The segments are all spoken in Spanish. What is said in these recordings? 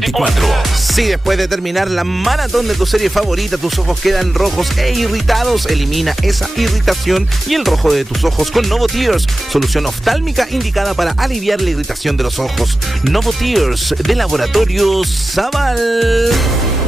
2024. Si después de terminar la maratón de tu serie favorita, tus ojos quedan rojos e irritados, elimina esa irritación y el rojo de tus ojos con Novo Tears, solución oftálmica indicada para aliviar la irritación de los ojos. Novo Tears de Laboratorio Zaval.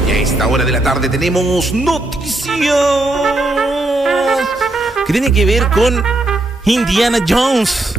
Y a esta hora de la tarde tenemos noticias que tiene que ver con Indiana Jones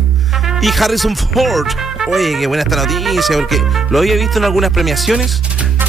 y Harrison Ford. Oye, qué buena esta noticia, porque lo había visto en algunas premiaciones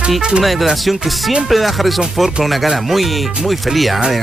y una declaración que siempre da Harrison Ford con una cara muy, muy feliz. ¿eh?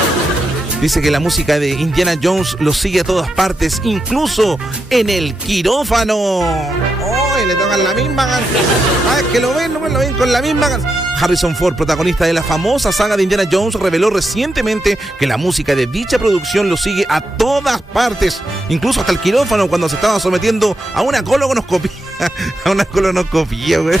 Dice que la música de Indiana Jones lo sigue a todas partes, incluso en el quirófano. ¡Oh! Le tocan la misma canción. Ah, es que lo ven, no lo ven con la misma canción. Harrison Ford, protagonista de la famosa saga de Indiana Jones, reveló recientemente que la música de dicha producción lo sigue a todas partes, incluso hasta el quirófano cuando se estaba sometiendo a una colonoscopia. a una colonoscopia, güey.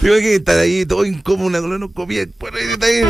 Digo que estar ahí todo incómodo, una colonoscopia. Por ahí está ahí,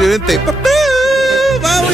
¡Vamos!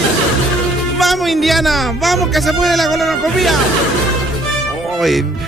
¡Vamos, Indiana! ¡Vamos que se puede la colonoscopia!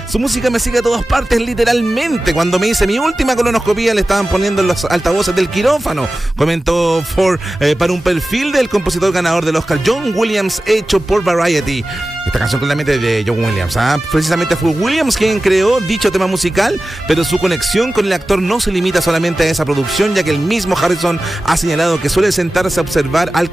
su música me sigue a todas partes, literalmente. Cuando me hice mi última colonoscopia, le estaban poniendo en los altavoces del quirófano. Comentó Ford eh, para un perfil del compositor ganador del Oscar, John Williams, hecho por Variety. Esta canción claramente de John Williams. ¿ah? Precisamente fue Williams quien creó dicho tema musical, pero su conexión con el actor no se limita solamente a esa producción, ya que el mismo Harrison ha señalado que suele sentarse a observar al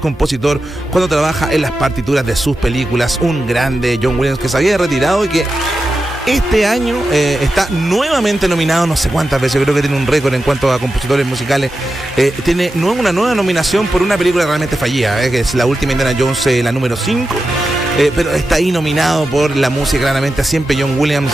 compositor cuando trabaja en las partituras de sus películas. Un grande John Williams que se había retirado y que este año eh, está nuevamente nominado no sé cuántas veces, creo que tiene un récord en cuanto a compositores musicales. Eh, tiene una nueva nominación por una película realmente fallida, eh, que es la última Indiana Jones, la número 5. Pero está ahí nominado por la música, claramente, siempre John Williams.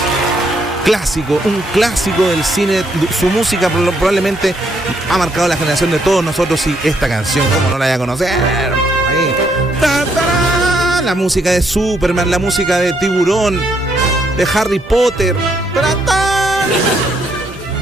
Clásico, un clásico del cine. Su música probablemente ha marcado la generación de todos nosotros. Y esta canción, como no la haya a conocer? La música de Superman, la música de Tiburón de Harry Potter.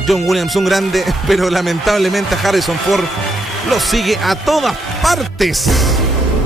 John Williams, un grande, pero lamentablemente Harrison Ford lo sigue a todas partes.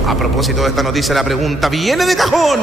A propósito de esta noticia, la pregunta viene de cajón.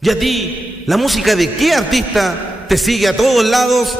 ¿Y a ti, la música de qué artista te sigue a todos lados?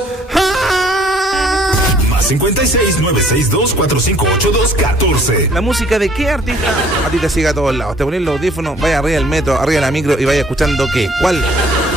Más 56 962 4582 14. La música de qué artista a ti te sigue a todos lados. Te pones los audífonos, vaya arriba del metro, arriba de la micro y vaya escuchando qué. ¿Cuál?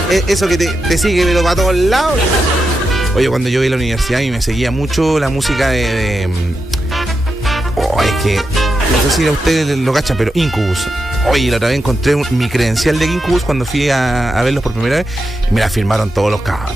Eso que te, sigue, pero para todos lados. Oye, cuando yo vi la universidad y me seguía mucho la música de. Oh, es que. No sé si a ustedes lo cachan, pero Incubus. Oye, la otra vez encontré mi credencial de Incubus cuando fui a, a verlos por primera vez y me la firmaron todos los cabros.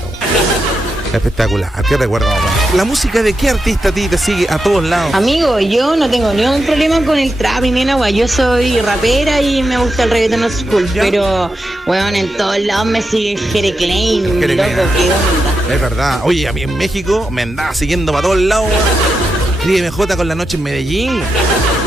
Espectacular. ¿Qué recuerdo? La música de qué artista a ti te sigue a todos lados. Amigo, yo no tengo ningún problema con el trap y nena, Yo soy rapera y me gusta el reggaeton school. Pero, weón, en todos lados me sigue Jere Klein. Loco, qué onda. Es verdad. Oye, a mí en México me andaba siguiendo para todos lados, weón. MJ con la noche en Medellín.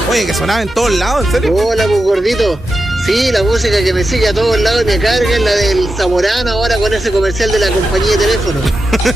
Oye, que sonaba en todos lados, ¿en serio? Hola, pues gordito. Sí, la música que me sigue a todos lados y me carga es la del Zamorano ahora con ese comercial de la compañía de teléfono.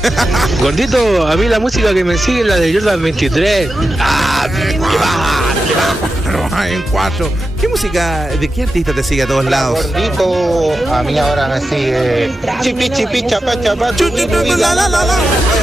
Gordito, a mí la música que me sigue es la de Jordan 23. ¡Ah! ¡Qué va! En cuatro. ¿Qué música, de qué artista te sigue a todos lados? Gordito, a mí ahora me sigue. Chipi, chipi, chapa, chapa,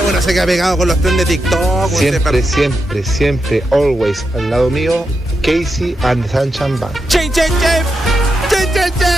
Bueno, se que ha pegado con los tren de TikTok. Siempre, siempre, siempre, always al lado mío Casey and the Sunshine Band. Che, che, che.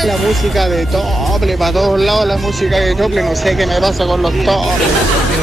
La música de Tople, para todos lados la música de Tople, no sé qué me pasa con los Tople.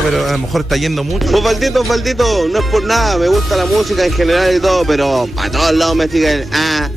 Pero a lo mejor está yendo mucho. Osvaldito, Osvaldito, no es por nada, me gusta la música en general y todo, pero para todos lados me siguen. Ah,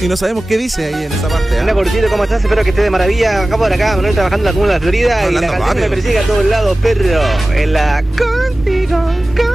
y no sabemos qué dice ahí en esa parte. Hola, Gordito, ¿cómo estás? Espero que estés de maravilla. Acabo por acá, Manuel trabajando en la comuna de Florida. y la canción me persigue a todos lados, perro. En la Contigo, con, contigo.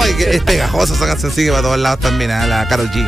¡Ay, es pegajosa esa canción! Sigue para todos lados también, a la Carol G.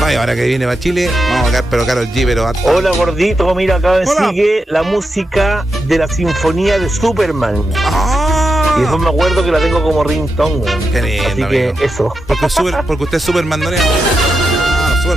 Vaya, ahora que viene para Chile, vamos a ver, pero Carol G, pero... Hola gordito, mira, acá me sigue la música de la sinfonía de Superman. ¡Ah! Y después me acuerdo que la tengo como ringtone. Así que eso. Porque, super, porque usted es super mandonero.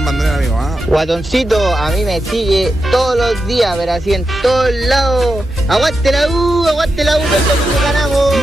Amigo. Ah. Guatoncito, a mí me sigue todos los días, pero así en todos lados. ¡Aguante la U! ¡Aguante la U! ¡Que el ganamos!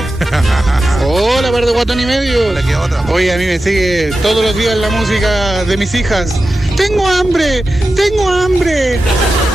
Hola, verde guatón y medio. Hola, ¿qué otra? Oye, a mí me sigue todos los días la música de mis hijas tengo hambre, tengo hambre.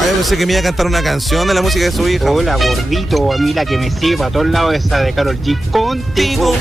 Ay, pensé que me iba a cantar una canción de la música de su hija. Hola, gordito, a mí la que me sigue para todos lados esa de Carol G. Contigo.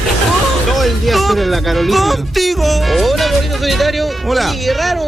Todo el día estoy en la Carolina. Contigo. Hola, gordito solitario. Hola. Qué raro,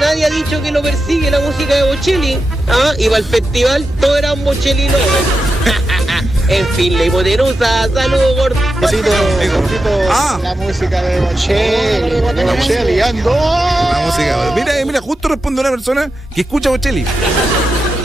nadie ha dicho que lo persigue la música de Bocelli. Ah, iba al festival, todo era un Bocelli. En fin, la hipotenusa, saludos gordito. Ah. la música de Bocelli, de Bocelli, ando. La música. Mira, eh, mira, justo responde una persona que escucha Bocelli.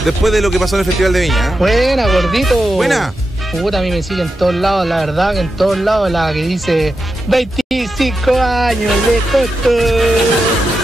Después de lo que pasó en el Festival de Viña. ¿eh? Buena, gordito. Buena. Puta, a mí me sigue en todos lados, la verdad que en todos lados la que dice 25 años le costó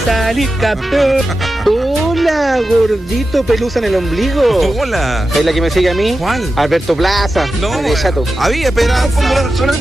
salir campeón. Hola, gordito, pelusa en el ombligo. Hola. ¿Es la que me sigue a mí? ¿Cuál? Alberto Plaza. No, de Chato. Había esperanza.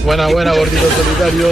Buena, buena, gordito solitario.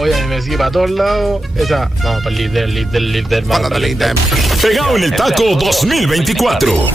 Oye, a mí me sigue para todos lados. Esa, no, para el líder, líder, líder, Pegado en el taco 2024.